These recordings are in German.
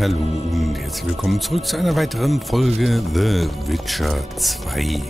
hallo und herzlich willkommen zurück zu einer weiteren Folge The Witcher 2.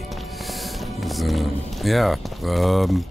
So, ja, ähm,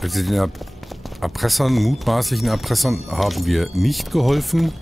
also den Erpressern, mutmaßlichen Erpressern haben wir nicht geholfen.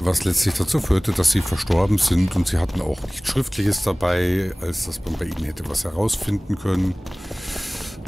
Was letztlich dazu führte, dass sie verstorben sind und sie hatten auch nichts Schriftliches dabei, als dass man bei ihnen hätte was herausfinden können.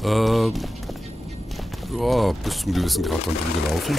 Ähm, ja, bis zum gewissen Grad dann gelaufen.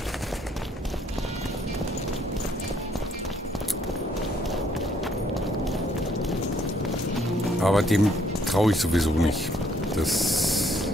Aber dem traue ich sowieso nicht. Das...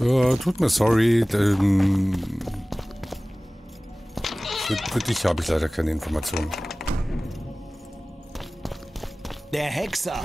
Ja, tut mir sorry, denn für, für dich habe ich leider keine Informationen. Der Hexer.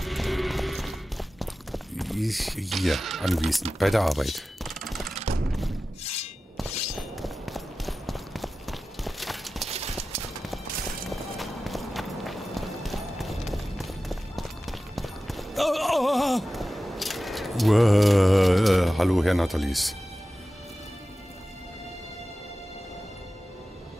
Ich hier anwesend bei der Arbeit. Uh, äh, hallo, Herr Nathalis.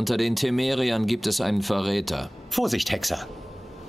Unter den Temeriern gibt es einen Verräter. Vorsicht, Hexer.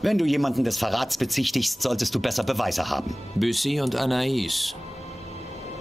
Wenn du jemanden des Verrats bezichtigst, solltest du besser Beweise haben. Bussy und Anaïs.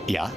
Ja?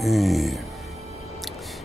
Äh.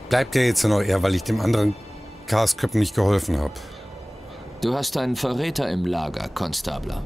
Bleibt ja jetzt noch eher, weil ich dem anderen Chaosköppen nicht geholfen habe. Du hast einen Verräter im Lager, Konstabler.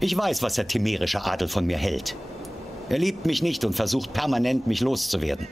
Ich weiß, was der temerische Adel von mir hält. Er liebt mich nicht und versucht permanent, mich loszuwerden.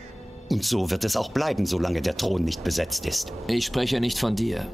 Und so wird es auch bleiben, solange der Thron nicht besetzt ist. Ich spreche nicht von dir.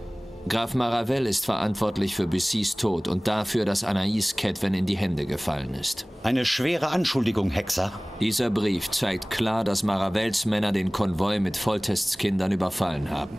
Graf Maravel ist verantwortlich für Bussys Tod und dafür, dass Anaïs Kedwen in die Hände gefallen ist. Eine schwere Anschuldigung, Hexer. Dieser Brief zeigt klar, dass Maravels Männer den Konvoi mit Volltestskindern überfallen haben.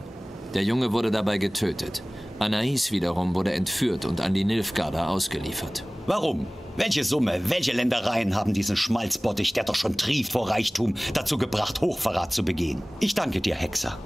Der Junge wurde dabei getötet. Anaïs wiederum wurde entführt und an die Nilfgaarder ausgeliefert. Warum? Welche Summe, welche Ländereien haben diesen Schmalzbottich, der doch schon trieft vor Reichtum, dazu gebracht, Hochverrat zu begehen? Ich danke dir, Hexer.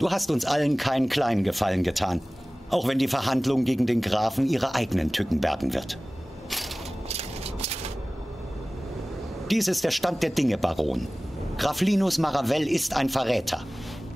Du hast uns allen keinen kleinen Gefallen getan, auch wenn die Verhandlung gegen den Grafen ihre eigenen Tücken bergen wird. Dies ist der Stand der Dinge, Baron. Graf Linus Maravel ist ein Verräter.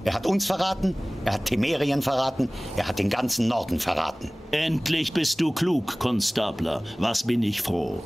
Er hat uns verraten, er hat Temerien verraten, er hat den ganzen Norden verraten. Endlich bist du klug, Konstabler. Was bin ich froh.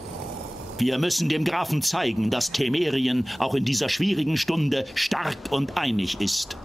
Wir müssen dem Grafen zeigen, dass Temerien auch in dieser schwierigen Stunde stark und einig ist.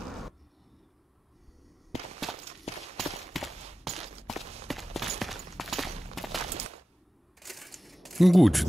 Nun gut,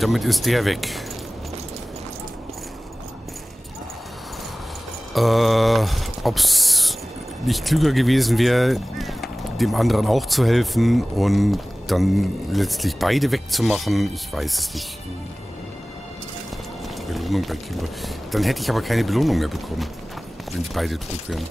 damit ist der weg. Äh, Ob es nicht klüger gewesen wäre, dem anderen auch zu helfen und dann letztlich beide wegzumachen, ich weiß es nicht. Belohnung bei Kimber. Dann hätte ich aber keine Belohnung mehr bekommen, wenn die beide tot wären.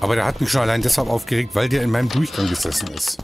Aber der hat mich schon allein deshalb aufgeregt, weil der in meinem Durchgang gesessen ist.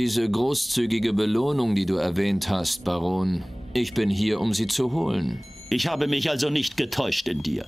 Diese großzügige Belohnung, die du erwähnt hast, Baron, ich bin hier, um sie zu holen. Ich habe mich also nicht getäuscht in dir.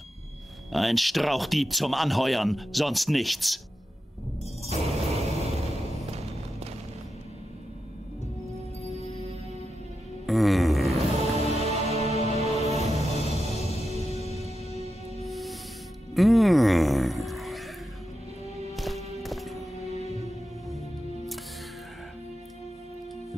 Ein Strauchdieb zum Anheuern, sonst nichts.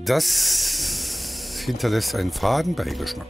Das hinterlässt einen faden Beigeschmack.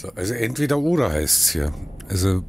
So, also entweder oder heißt es hier. Also...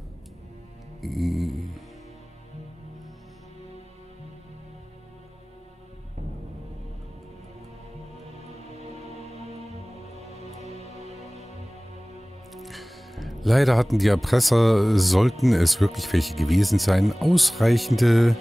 Leider hatten die Erpresser, sollten es wirklich welche gewesen sein, ausreichende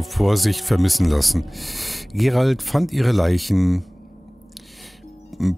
Vorsicht vermissen lassen. Gerald fand ihre Leichen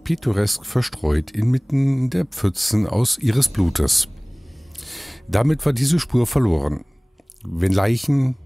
pittoresk verstreut inmitten der Pfützen aus ihres Blutes. Damit war diese Spur verloren. Wenn Leichen,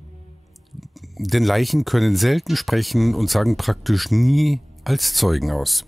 denn Leichen können selten sprechen und sagen praktisch nie als Zeugen aus.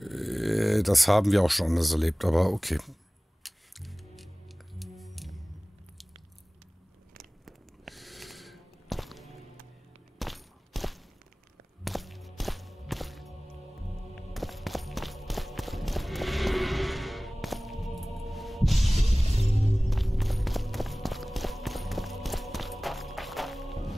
Äh, Das haben wir auch schon anders erlebt, aber okay.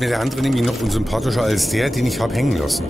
Mir der andere nämlich noch unsympathischer als der, den ich habe hängen lassen.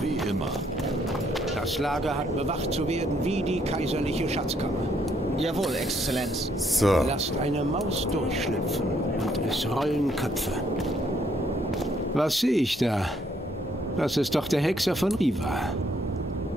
Wie immer. Das Lager hat bewacht zu werden wie die kaiserliche Schatzkammer. Jawohl, Exzellenz. So, Lasst eine Maus durchschlüpfen und es rollen Köpfe. Was sehe ich da? Das ist doch der Hexer von Riva.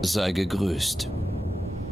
Sei gegrüßt.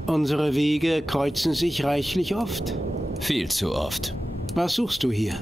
Unsere Wege kreuzen sich reichlich oft. Viel zu oft. Was suchst du hier?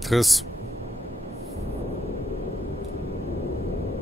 Triss.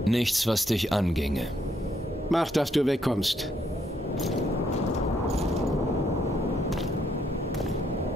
Nichts, was dich anginge. Mach, dass du wegkommst.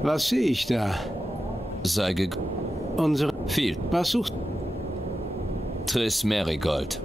Was sehe ich da? Sei gegrüßt. Unsere... Viel. Was sucht... Triss Marigold.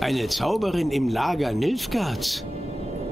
Eine Zauberin im Lager Nilfgaards?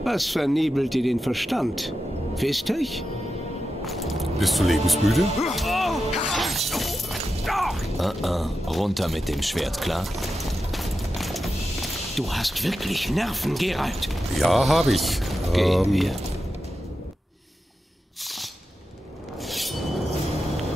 Was vernebelt dir den Verstand? Fistech? Bist du lebensmüde? Runter mit dem Schwert, klar? Du hast wirklich Nerven, Gerald. Ja, habe ich. Gehen Ähm, wir.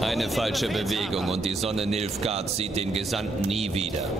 Eine falsche Bewegung und die Sonne Nilfgaard sieht den Gesandten nie wieder.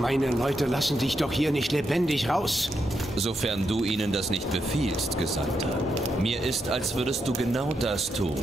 Meine Leute lassen dich doch hier nicht lebendig raus. Sofern du ihnen das nicht befiehlst, Gesandter. Mir ist, als würdest du genau das tun.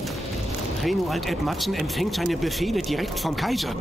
Renuald Edmatzen empfängt seine Befehle direkt vom Kaiser.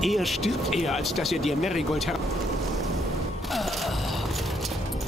Eher stirbt er, als dass er dir Marigold her...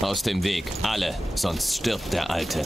Aus dem Weg, alle, sonst stirbt der Alte.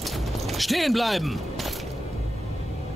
Stehen bleiben!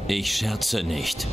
Ich scherze nicht.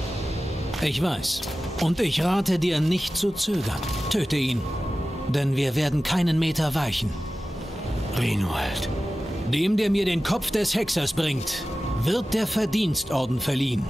Ich weiß. Und ich rate dir nicht zu zögern. Töte ihn. Denn wir werden keinen Meter weichen. Renuald. Dem, der mir den Kopf des Hexers bringt, wird der Verdienstorden verliehen.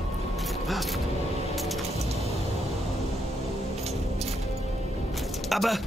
Aber,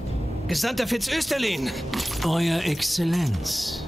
Gesandter Fitzösterlin, Euer Exzellenz.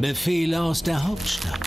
Befehle aus der Hauptstadt.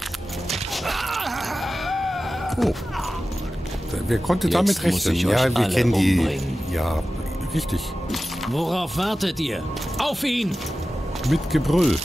wer konnte damit Jetzt muss rechnen? Ja, wir kennen die. umbringen. Ja, richtig. Worauf wartet ihr? Auf ihn! Mit Gebrüll.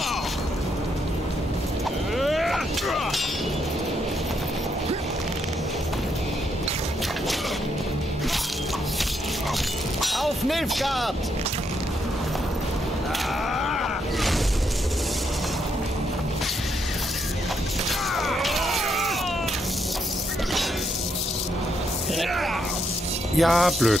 Ja, blöd.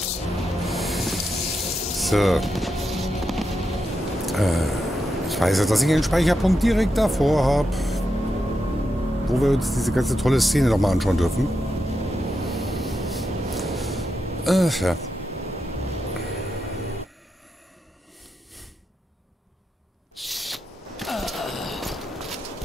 So. Äh, ich weiß jetzt, dass ich den Speicherpunkt direkt davor habe. Wo wir uns diese ganze tolle Szene nochmal anschauen dürfen. Äh, ja.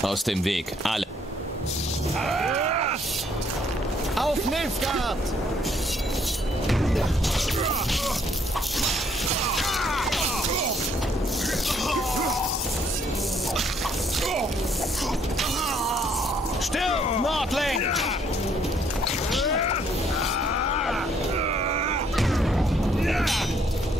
Aus dem Weg, alle. Auf Nilfgaard! Stirb, Nordling!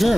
Ja,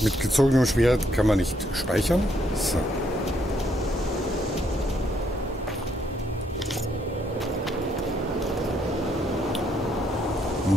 Mit gezogenem Schwert kann man nicht speichern. So.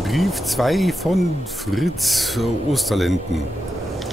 Brief 2 von Fritz Osterlenden.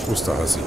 Osterhasi.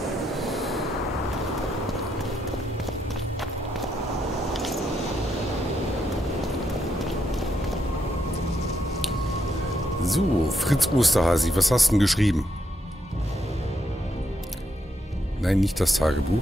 So, Fritz Osterhasi, was hast du denn geschrieben? Nein, nicht das Tagebuch.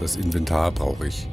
Das Inventar brauche ich.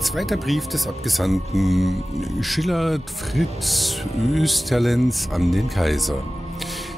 Zweiter Brief des Abgesandten schillert Fritz Österlens an den Kaiser.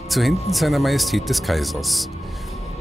Zu Händen seiner Majestät des Kaisers.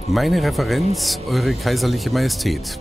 Meine Referenz, Eure Kaiserliche Majestät.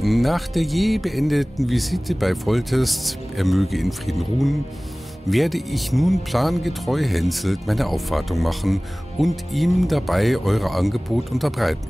Nach der je beendeten Visite bei Foltest, er möge in Frieden ruhen, werde ich nun plangetreu Hänselt meine Aufwartung machen und ihm dabei euer Angebot unterbreiten.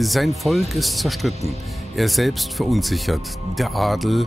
Sein Volk ist zerstritten, er selbst verunsichert, der Adel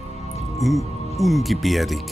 un ungebärdig.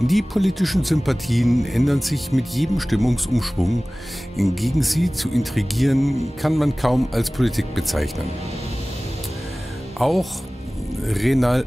Die politischen Sympathien ändern sich mit jedem Stimmungsumschwung. Gegen sie zu intrigieren, kann man kaum als Politik bezeichnen. Auch Renal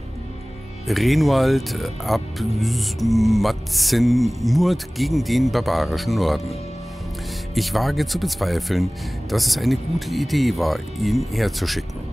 Renuald Abmatzen murrt gegen den barbarischen Norden. Ich wage zu bezweifeln, dass es eine gute Idee war, ihn herzuschicken.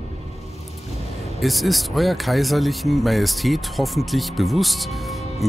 Es ist Euer Kaiserlichen Majestät hoffentlich bewusst,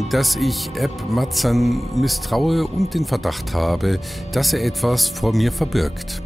dass ich Eb Matzan misstraue und den Verdacht habe, dass er etwas vor mir verbirgt.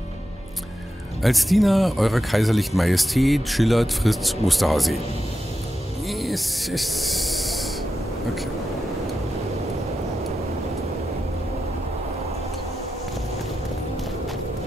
Als Diener Eurer Kaiserlichen Majestät schillert Fritz Osterhasi. Es ist... Okay.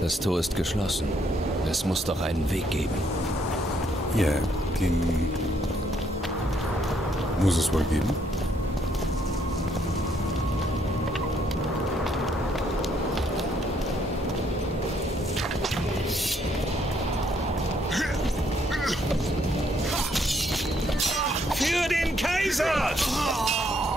Das Tor ist geschlossen. Es muss doch einen Weg geben. Ja, den muss es wohl geben.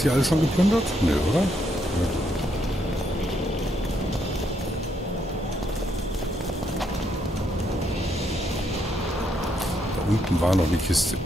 Das hier alles schon geplündert? Nö, oder? Da unten war noch eine Kiste.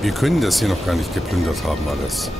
Wir können das hier noch gar nicht geplündert haben, alles.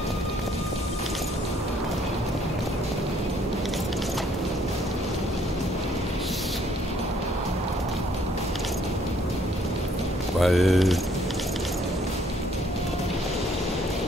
Weil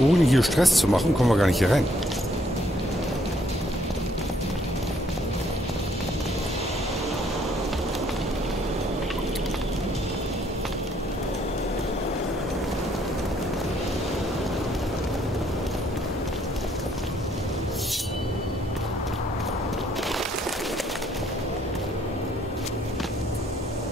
ohne hier Stress zu machen, kommen wir gar nicht hier rein.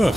Ach.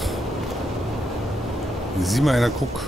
Sieh mal einer, guck.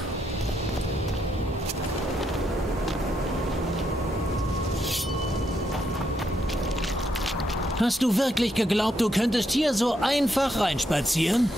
Hast du wirklich geglaubt, du könntest hier so einfach reinspazieren?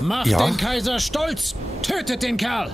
Macht Ja. den Kaiser stolz! Tötet den Kerl!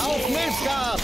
Auf Nilfgaard!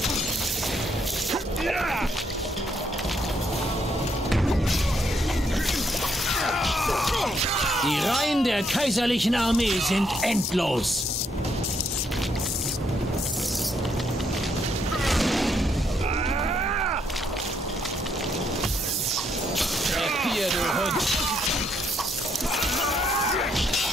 Die Reihen der kaiserlichen Armee sind endlos.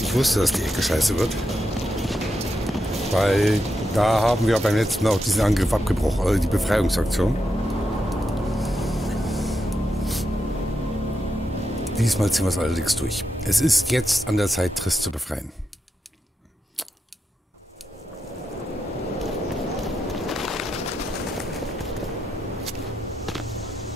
Ich wusste, dass die Ecke scheiße wird. Weil da haben wir beim letzten Mal auch diesen Angriff abgebrochen, also die Befreiungsaktion. Diesmal ziehen wir es allerdings durch. Es ist jetzt an der Zeit, Triss zu befreien.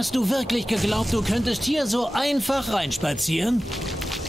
Hast du wirklich geglaubt, du könntest hier so einfach reinspazieren?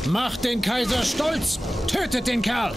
Macht den Kaiser stolz! Tötet den Kerl!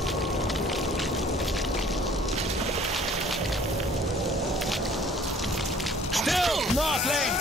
Stirb, Nordling!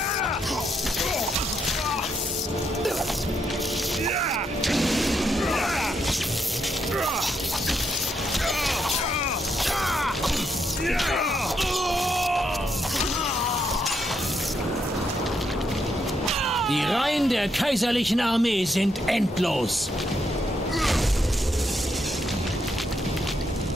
Die Reihen der kaiserlichen Armee sind endlos.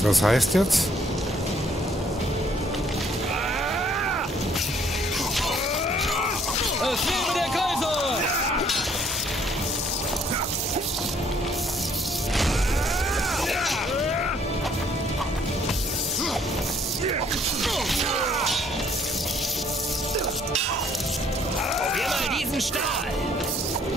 Was heißt jetzt?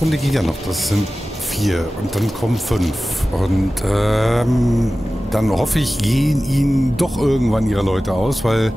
Runde geht ja noch. Das sind vier. Und dann kommen fünf. Und ähm, dann hoffe ich, gehen ihnen doch irgendwann ihre Leute aus, weil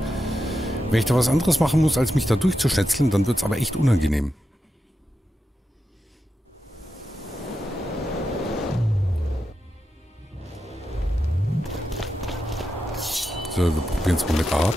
wenn ich da was anderes machen muss, als mich da durchzuschnetzeln, dann wird es aber echt unangenehm. So, wir probieren es mal mit Art.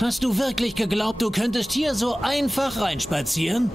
Hast du wirklich geglaubt, du könntest hier so einfach reinspazieren?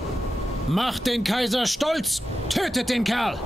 Macht den Kaiser stolz! Tötet den Kerl!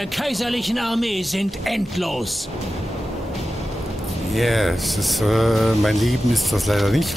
Der kaiserlichen Armee sind endlos. Ja, es ist, äh, mein Leben ist das leider nicht.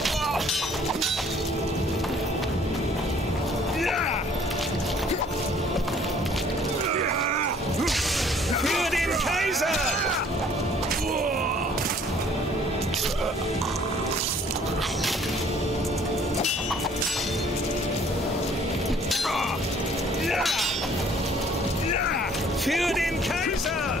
Den Kaiser!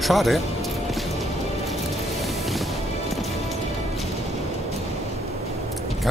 Schade.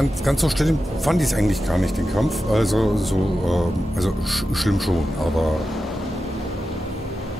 Ganz, ganz so schlimm fand ich es eigentlich gar nicht, den Kampf. Also, so, ähm, also sch schlimm schon, aber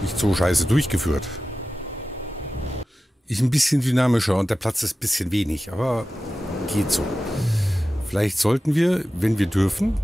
nicht so scheiße durchgeführt. Ist ein bisschen dynamischer und der Platz ist ein bisschen wenig, aber geht so. Vielleicht sollten wir, wenn wir dürfen,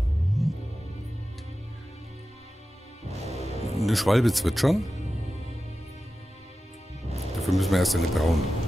eine Schwalbe zwitschern. Dafür müssen wir erst eine brauen.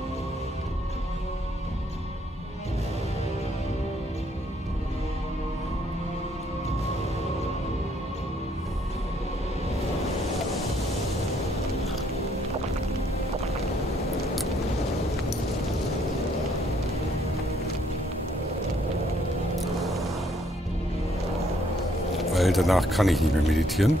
Weil danach kann ich nicht mehr meditieren.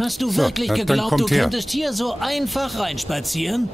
Hast du wirklich dann geglaubt, du her. könntest hier so einfach reinspazieren?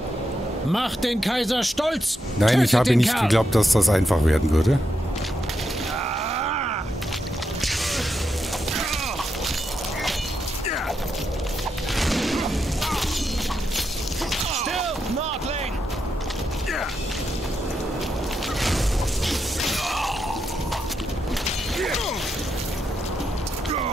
Mach den Kaiser stolz! Nein, ich habe nicht Kerl. geglaubt, dass das einfach werden würde.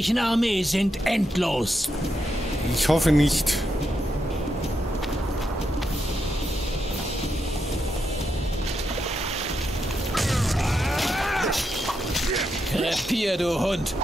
Kaiserlichen Armee sind endlos. Ich hoffe nicht. Krepier, du Hund!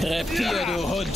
Krepier, du Hund!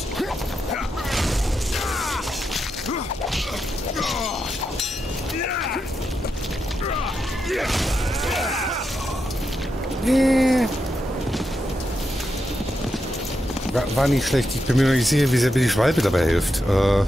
War, war nicht schlecht. Ich bin mir noch nicht sicher, wie sehr mir die Schwalbe dabei hilft. Äh,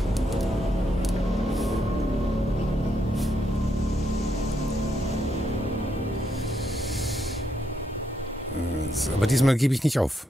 Äh, Aber diesmal gebe ich nicht auf.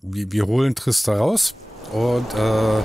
Wir, wir holen Trista raus und äh,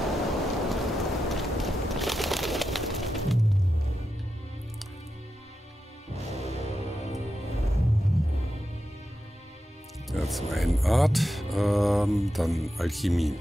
dann Alchemie.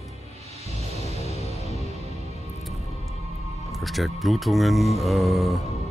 Verstärkt Blutungen, äh,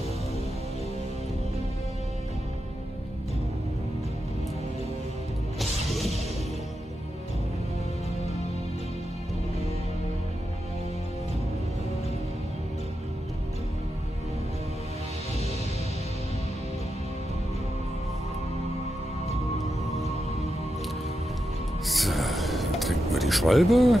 Schwalbe.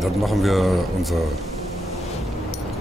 Dann machen wir unser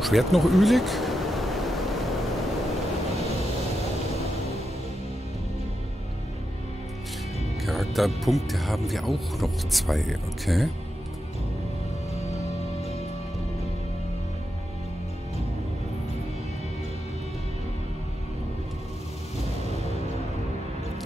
Schwert noch ölig. Charakterpunkte haben wir auch noch zwei, okay.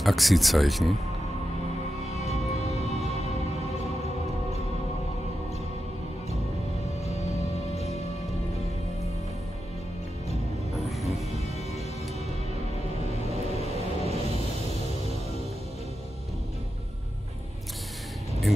Axi-Zeichen.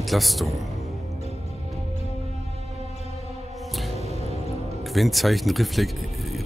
Entlastung. Quentzeichen reflek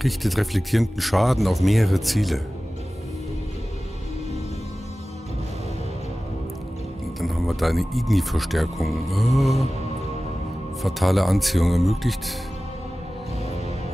richtet reflektierenden Schaden auf mehrere Ziele. Dann haben wir da eine Igni-Verstärkung. Oh. Fatale Anziehung ermöglicht,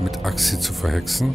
mit Achse zu verhexen.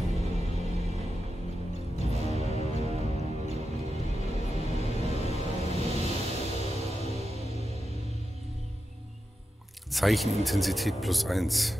Zeichenintensität plus 1.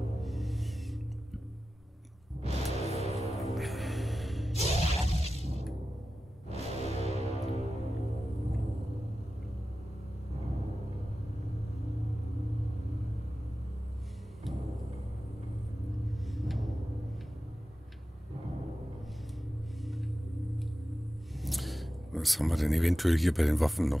Was haben wir denn eventuell hier bei den Waffen noch?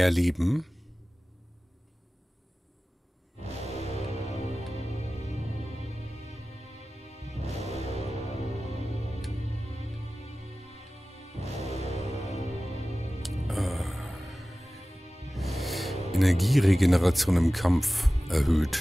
Mehr Leben. Äh, Energieregeneration im Kampf erhöht.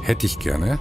Hätte ich gerne.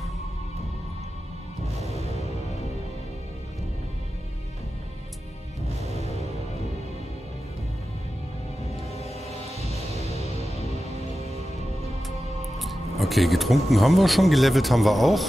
Getrunken haben wir schon, gelevelt haben wir auch.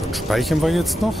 Dann speichern wir jetzt noch.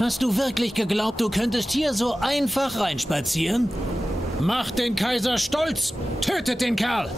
Hast du wirklich geglaubt, du könntest hier so einfach reinspazieren? Macht den Kaiser stolz! Tötet den Kerl!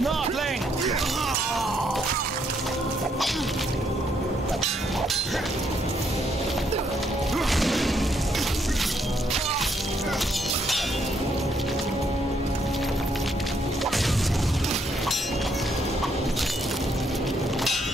Nordling!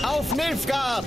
Auf Nilfgaard!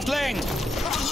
Nordling!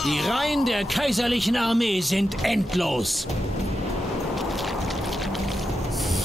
Die Reihen der kaiserlichen Armee sind endlos.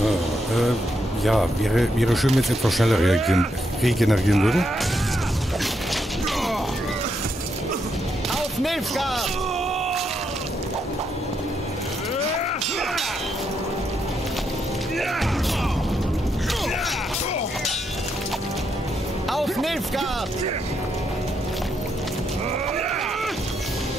Äh, ja, wäre, wäre schön, wenn es etwas schneller reagieren, regenerieren würde.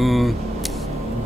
Ähm,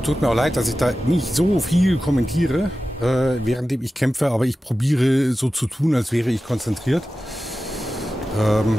tut mir auch leid, dass ich da nicht so viel kommentiere, äh, währenddem ich kämpfe, aber ich probiere so zu tun, als wäre ich konzentriert. Ähm,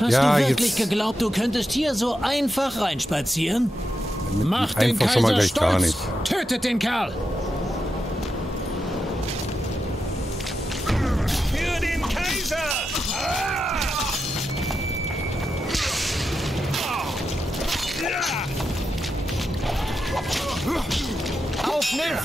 Hast Ja, du wirklich jetzt- geglaubt, du könntest hier so einfach reinspazieren? Macht den Kaiser stolz! Tötet den Kerl!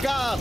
Auf Nilfgaard!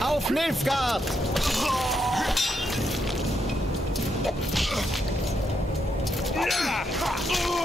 Auf Nilfgaard!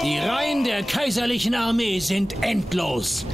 Die Reihen der kaiserlichen Armee sind endlos.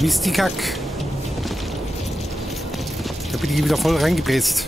Mistikack. Da bin ich wieder voll reingepresst.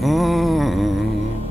Mm.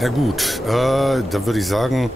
Ja gut, äh, dann würde ich sagen,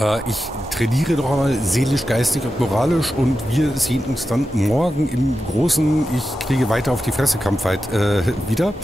äh, ich trainiere doch einmal seelisch, geistig und moralisch und wir sehen uns dann morgen im großen Ich kriege weiter auf die Fresse Kampffight äh, wieder.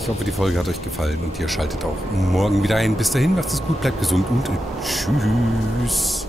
Ich hoffe, die Folge hat euch gefallen und ihr schaltet auch morgen wieder ein. Bis dahin, macht es gut, bleibt gesund und tschüss.